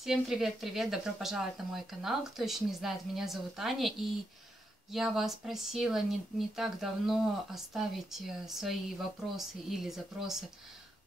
Всем привет-привет, добро пожаловать на мой канал. Кто еще не знает, меня зовут Аня, и я вас просила не, не так давно оставить э, свои вопросы или запросы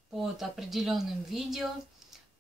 под определенным видео.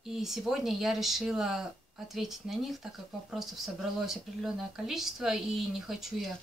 И сегодня я решила ответить на них, так как вопросов собралось определенное количество, и не хочу я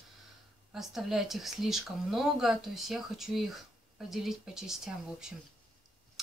оставлять их слишком много, то есть я хочу их поделить по частям, в общем.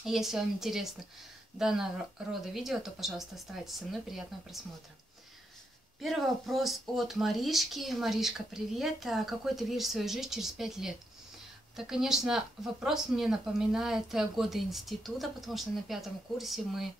Если вам интересно данного рода видео, то, пожалуйста, оставайтесь со мной. Приятного просмотра. Первый вопрос от Маришки. Маришка, привет. А какой ты видишь свою жизнь через пять лет? Это, конечно, вопрос мне напоминает годы института, потому что на пятом курсе мы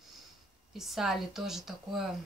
писали тоже такое,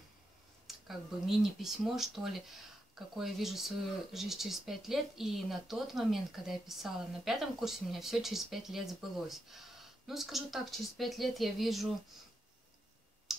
как бы мини-письмо, что ли, какой я вижу свою жизнь через пять лет. И на тот момент, когда я писала на пятом курсе, у меня все через пять лет сбылось. Ну, скажу так, через пять лет я вижу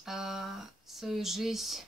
а, свою жизнь.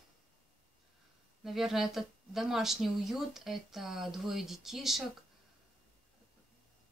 Наверное, это домашний уют, это двое детишек.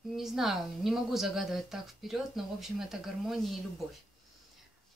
Не знаю, не могу загадывать так вперед, но, в общем, это гармония и любовь.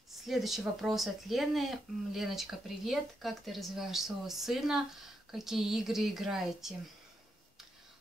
Следующий вопрос от Лены. Леночка, привет. Как ты развиваешь своего сына? Какие игры играете?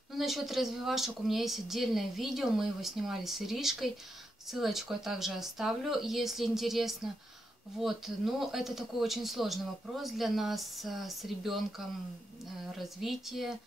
Ну, насчет развивашек у меня есть отдельное видео. Мы его снимали с Иришкой. Ссылочку я также оставлю, если интересно. Вот, но это такой очень сложный вопрос для нас э, с ребенком э, развитие,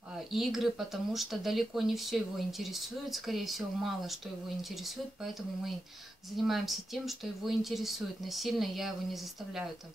а, игры, потому что далеко не все его интересует, скорее всего, мало что его интересует, поэтому мы занимаемся тем, что его интересует. Насильно я его не заставляю там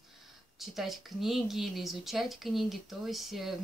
читать книги или изучать книги, то есть э,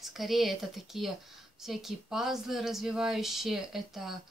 скорее это такие всякие пазлы развивающие, это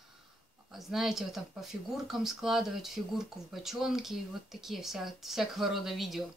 знаете, вот там по фигуркам складывать, фигурку в бочонке, вот такие вся, всякого рода видео,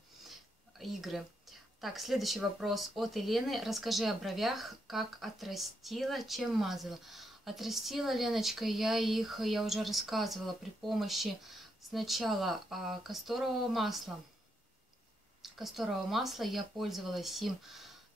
игры. Так, следующий вопрос от Елены. Расскажи о бровях, как отрастила, чем мазала. Отрастила, Леночка, я их, я уже рассказывала, при помощи сначала а, касторового масла. Касторового масла я пользовалась им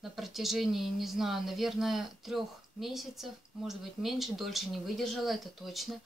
на протяжении, не знаю, наверное, трех месяцев, может быть, меньше, дольше не выдержала, это точно.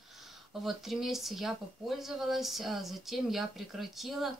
Вот, три месяца я попользовалась, а затем я прекратила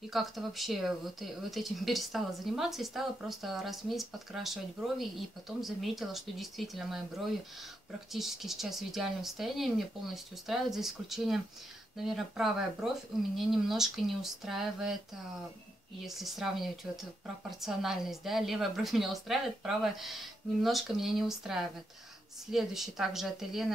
и как-то вообще вот, вот этим перестала заниматься и стала просто раз в месяц подкрашивать брови, и потом заметила, что действительно мои брови практически сейчас в идеальном состоянии, мне полностью устраивает, за исключением, наверное, правая бровь у меня немножко не устраивает а, если сравнивать вот пропорциональность, да, левая бровь меня устраивает, правая немножко меня не устраивает. Следующий также от Елены,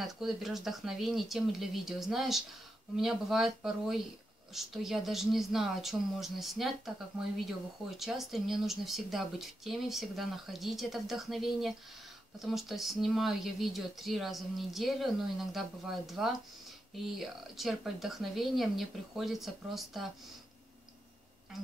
откуда берешь вдохновение, темы для видео. Знаешь, у меня бывает порой, что я даже не знаю, о чем можно снять, так как мои видео выходят часто, и мне нужно всегда быть в теме, всегда находить это вдохновение, потому что снимаю я видео три раза в неделю, но иногда бывает два, и черпать вдохновение мне приходится просто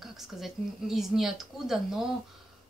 как сказать, из ниоткуда, но,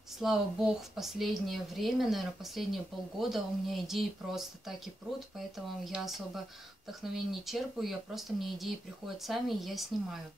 слава богу, в последнее время, наверное, последние полгода у меня идеи просто так и прут, поэтому я особо вдохновение не черпаю, я просто, мне идеи приходят сами, и я снимаю.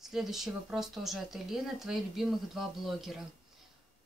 Следующий вопрос тоже от Елены. Твои любимых два блогера.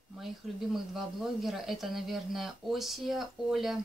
Моих любимых два блогера это, наверное, Осия, Оля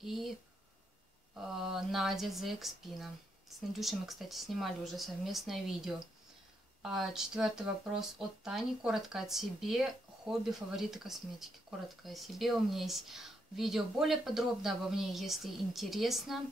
и э, Надя Зекспина. С Надюшей мы, кстати, снимали уже совместное видео. А четвертый вопрос от Тани. Коротко о себе. Хобби, фавориты косметики. Коротко о себе. У меня есть видео более подробно обо мне, если интересно.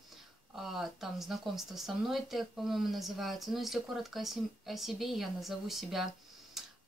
А, там знакомство со мной тег, по-моему, называется. Но если коротко о себе, я назову себя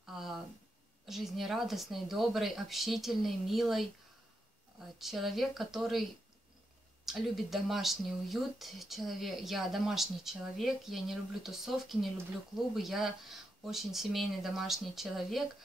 а, жизнерадостной, доброй, общительной, милой. Человек, который любит домашний уют. Человек, я домашний человек, я не люблю тусовки, не люблю клубы. Я очень семейный домашний человек,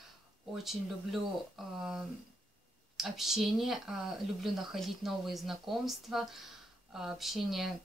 очень люблю э, общение, э, люблю находить новые знакомства. Э, общение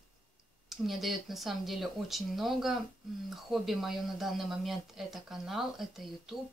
мне дает на самом деле очень много. Хобби мое на данный момент это канал, это YouTube.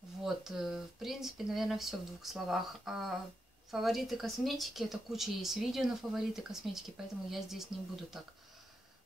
Вот, э, в принципе, наверное, все в двух словах. А Фавориты косметики, это куча есть видео на фавориты косметики, поэтому я здесь не буду так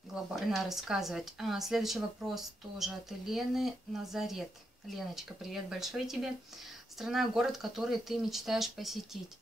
глобально рассказывать. А, следующий вопрос тоже от Елены. Назарет. Леночка, привет большой тебе. Страна, город, который ты мечтаешь посетить.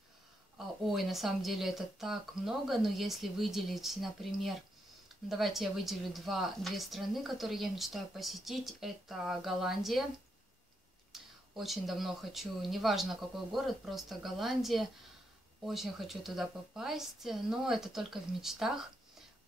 А, ой, на самом деле это так много, но если выделить, например, давайте я выделю два, две страны, которые я мечтаю посетить. Это Голландия очень давно хочу, неважно какой город, просто Голландия. Очень хочу туда попасть, но это только в мечтах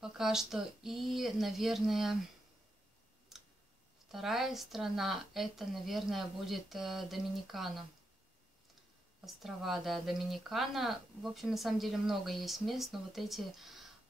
пока что. И, наверное, вторая страна, это, наверное, будет э, Доминикана. Острова, да, Доминикана. В общем, на самом деле много есть мест, но вот эти,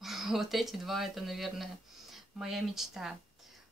вот эти два, это, наверное, моя мечта.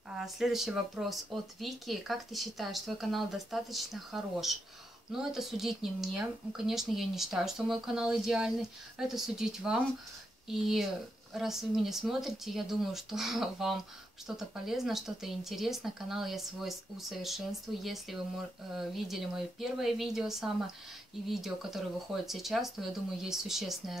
А, следующий вопрос от Вики. Как ты считаешь, твой канал достаточно хорош? Ну, это судить не мне. Конечно, я не считаю, что мой канал идеальный. Это судить вам. И раз вы меня смотрите, я думаю, что вам что-то полезно, что-то интересно. Канал я свой усовершенствую. Если вы э, видели мое первое видео самое и видео, которое выходит сейчас, то я думаю, есть существенная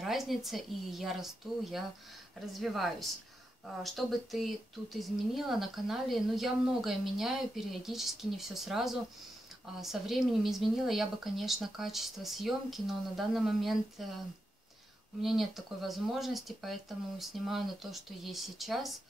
разница, и я расту, я развиваюсь. А, что бы ты тут изменила на канале? Ну, я многое меняю периодически, не все сразу. А, со временем изменила я бы, конечно, качество съемки, но на данный момент э, у меня нет такой возможности, поэтому снимаю на то, что есть сейчас.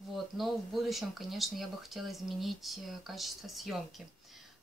Вот, но в будущем, конечно, я бы хотела изменить э, качество съемки.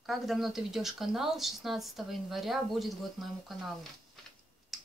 Как давно ты ведешь канал? 16 января будет год моему каналу.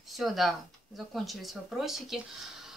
Все, да, закончились вопросики.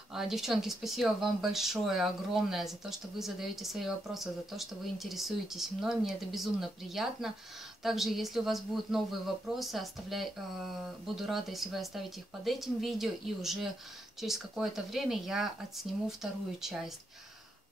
А, девчонки, спасибо вам большое, огромное за то, что вы задаете свои вопросы, за то, что вы интересуетесь мной. Мне это безумно приятно. Также, если у вас будут новые вопросы, оставляй, э, буду рада, если вы оставите их под этим видео, и уже через какое-то время я отсниму вторую часть.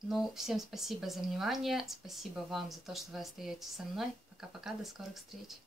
Ну, всем спасибо за внимание, спасибо вам за то, что вы остаетесь со мной. Пока-пока, до скорых встреч.